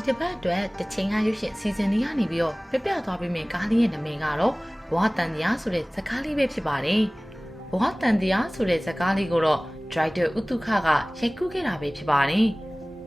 ဒီတစ်ပတ်အတွက်တချင်းကရုပ်ရှင်စီဇန်လေးကနေပြီးတော့ပြပြသွားပေးမယ်ကားလေးရဲ့နာမည်ကတော့ဘဝတန်တရားဆိုတဲ့ဇာတ်ကားလေးပဲဖြစ်ပါတယ်ဘဝတန်တရားဆိုတဲ့ဇာတ်ကားလေးကိုတော့ Driver ဥတုခကရိုက်ကူးခဲ့တာပဲဖြစ်ပါတယ်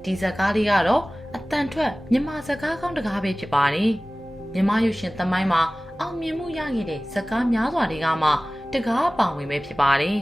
ဒီဇာတ်ကားလေးကတော့အတန်ထွက်မြန်မာဇာတ်ကားကောင်းတစ်ကားပဲဖြစ်ပါတယ်မြန်မာရုပ်ရှင်သမိုင်းမှာအောင်မြင်မှုရခဲ့တဲ့ဇာတ်ကားများစွာတွေကမှတကားပောင်ဝင်ပဲဖြစ်ပါတယ်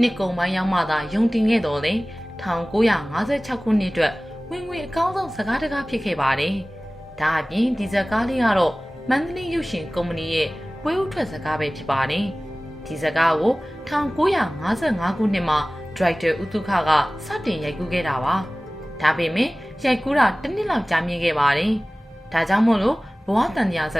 နှစ်ကုံပိုင်းရောက်မှသာယုံတင်ခဲ့တော်လေ1956ခုနှစ်အတွက် ဝင်ငွေအကောင်းဆုံးစကားတကားဖြစ်ခဲ့ပါတယ်။ဒါအပြင်ဒီဇကားလေးကတော့မန္တလေးရုပ်ရှင်ကုမ္ပဏီရဲ့ဝဲဥထွက်စကားပဲဖြစ်ပါတယ်။ဒီစကားကို1955ခုနှစ်မှာဒရိုက်တာဦးတုခကစတင်ရိုက်ကူးခဲ့တာပါ။ဒါပေမဲ့ရိုက်ကူးတာတစ်နှစ်လောက်ကြာမြင့်ခဲ့ပါတယ်။ဒါကြောင့်မို့လို့ဘဝတန်တရားစ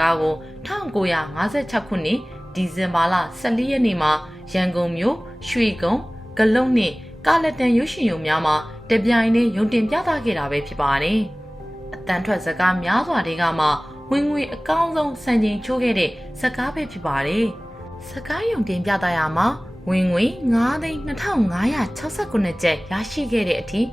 ကားကို1956ခုနှစ်ဒီဇင်ဘာလ14ရက်နေ့မှာရန်ကုန်မြို့ရွှေကုန်းဂလုံနှင့်ကာလက်တန်ရုပ်ရှင်ရုံများမှာ တပြိုင်တည်းရုံတင်ပြသခဲ့တာပဲဖြစ်ပါတယ်။အတန်ထွက်စကားများစွာတွေကမှဝင်ငွေအကောင်းဆုံးစံချိန်ချိုးခဲ့တဲ့စကားပဲဖြစ်ပါတယ်။စကားရုံတင်ပြသရမှာဝင်ငွေ9,2569ကျပ်ရရှိခဲ့တဲ့အထိ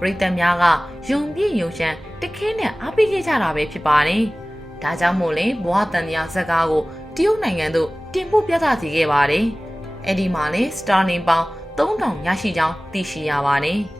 ပြည်သက်များကယုံပြည့်ယုံရှမ်းတခဲနဲ့အားပေးခဲ့ကြတာပဲဖြစ်ပါတယ်။ဒါကြောင့်မို့လဲဘဝတန်တရားစကားကိုတရုတ်နိုင်ငံသို့တင်ပို့ပြသစီခဲ့ပါတယ်။အဲ့ဒီမှာလဲစတာနင်ပေါင်း3000ရရှိကြောင်းသိရှိရပါတယ်။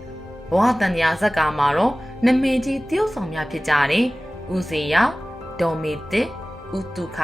ဘဝတန်ရာဇက်ကာမှာတော့နမေကြီးတရုတ်ဆောင်များဖြစ်ကြတဲ့ဦးစေရဒေါ်မေတစ်ဦးတုခ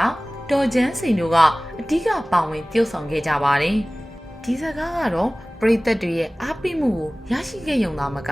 တော်ကျန်းစိန်တို့ကအဓိကပါဝင်တရုတ်ဆောင်ခဲ့ကြပါတယ်။ဒီစကားကတော့ပရိသတ်တွေရဲ့အားပေးမှုကိုရရှိခဲ့ရုံသာမက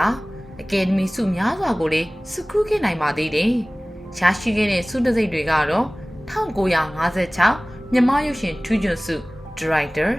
အကယ်ဒမီဆုများစွာကိုလည်းစုခုခဲ့နိုင်ပါသေးတယ်။ရရှိခဲ့တဲ့ဆုတံဆိပ်တွေကတော့1956မြန်မာရုပ်ရှင်ထူးချွန်ဆု Director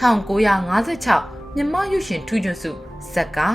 1956မြမရုပ်ရှင်ထူးချွန်စုဇက်ကာ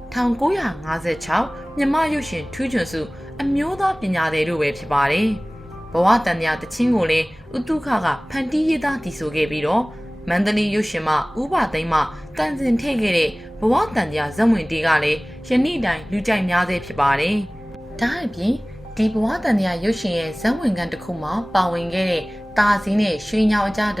1956မြမရုပ်ရှင်ထူးချွန်စုအမျိုးသားပညာသည်တို့ပဲဖြစ်ပါတယ်။ဘဝတန်မြတချင်းကိုလည်းဥတုခကဖန်တီးရသားတည်ဆိုခဲ့ပြီးတော့မန္တလေးရုပ်ရှင်မှဥပသိမ်းမှတန်စင်ထည့်ခဲ့တဲ့ဘဝတန်မြဇက်ဝင်တေးကလည်းယနေ့တိုင်လူကြိုက်များသေးဖြစ်ပါတယ်။ဒါအပြင်ဒီဘဝတန်မြရုပ်ရှင်ရဲ့ဇက်ဝင်ကန်တစ်ခုမှာပါဝင်ခဲ့တဲ့တာစင်းနဲ့ရွှေညောင်အကြားတ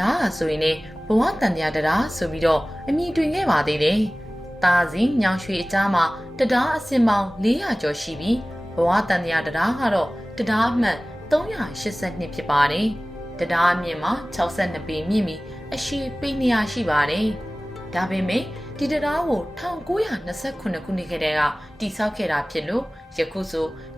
ရားဆိုရင်လည်းဘဝတန်တရားတရားဆိုပြီးတော့အမိတွင်ခဲ့ပါသေးတယ်။ တာစီညောင်ရွှေအကြားမှာတရားအစင်ပေါင်း400ကျော်ရှိပြီးဘဝတန်တရားတရားကတော့တရားအမှတ်382ဖြစ်ပါတယ်။တရားအမြင့်မှာ62ပေမြင့်ပြီးအရှိပေ200ရှိပါတယ်။ဒါပေမဲ့ဒီတရားကို1929ခုနှစ်ကတည်းကတိစောက်ခဲ့တာဖြစ်လို့ယခုဆို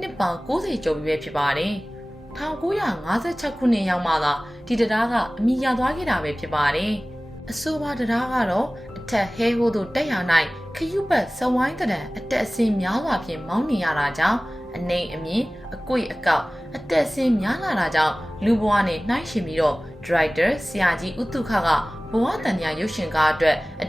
နှစ်ပေါင်း90ကျော်ပြီပဲဖြစ်ပါတယ်။1956ခုနှစ်ရောက်မှသာဒီတရားကအမိရသွားခဲ့တာပဲဖြစ်ပါတယ်။ အဆိုပါတရားကတော့အထက်ဟဲဟိုးတို့တက်ရ၌ခရုပတ်စဝိုင်းတံအတက်အစင်းများစွာဖြင့်မောင်းနေရတာကြောင့်အနေအမြင်အကွေ့အကောက်အတက်အစင်းများလာတာကြောင့်လူဘဝနဲ့နှိုင်းရှင်ပြီးတော့ director ဆရာကြီးဥတုခကဘဝတန်ညာရုပ်ရှင်ကားအတွက်အ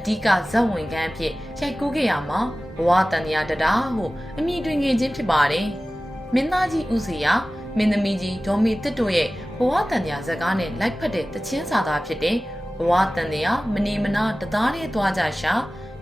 ဓိကဇက်ဝင်ကန်းဖြစ်ရိုက်ကူးခဲ့ရမှာဘဝတန်ညာတရားဟုအမိတွင်ငင်ချင်းဖြစ်ပါတယ်။မင်းသားကြီးဦးစီယာမင်းသမီးကြီးဒေါ်မီတစ်တို့ရဲ့ဘဝတန်တရားဇကားနဲ့လိုက်ဖက်တဲ့တချင်းစာသားဖြစ်တဲ့ ဘဝတန်တရားမနေမနာတသားလေးသွားကြရှာ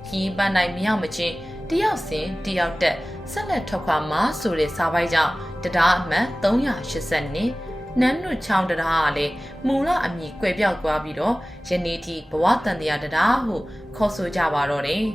ခီးပန်းတိုင်းမရောက်မချင်းတယောက်စင်တယောက်တက်ဆက်လက်ထွက်ခွာမှာဆိုတဲ့စာပိုက်ကြောင့်တရားအမှတ်380နှစ်နန်းနုချောင်းတရားကလည်းမူလအမည်ကွယ်ပြောက်သွားပြီးတော့ယနေ့ထိဘဝတန်တရားတရားဟုခေါ်ဆိုကြပါတော့တယ်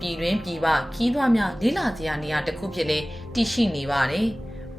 ပြည်တွင်းပြည်ပခီးသွွားများလေးလာစရာနေရာတစ်ခုဖြစ်လေတည်ရှိနေပါတယ်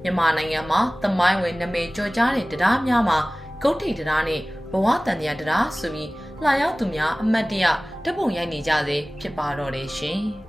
မြန်မာနိုင်ငံမှာသမိုင်းဝင်နာမည်ကျော်ကြားတဲ့တရားများမှာဂုတ်ထိပ်တရားနဲ့ ဘဝတန်တရားတရားဆိုပြီးလှရောက်သူများအမတ်တရဓပုံရိုက်နေကြစေဖြစ်ပါတော့တယ်ရှင်။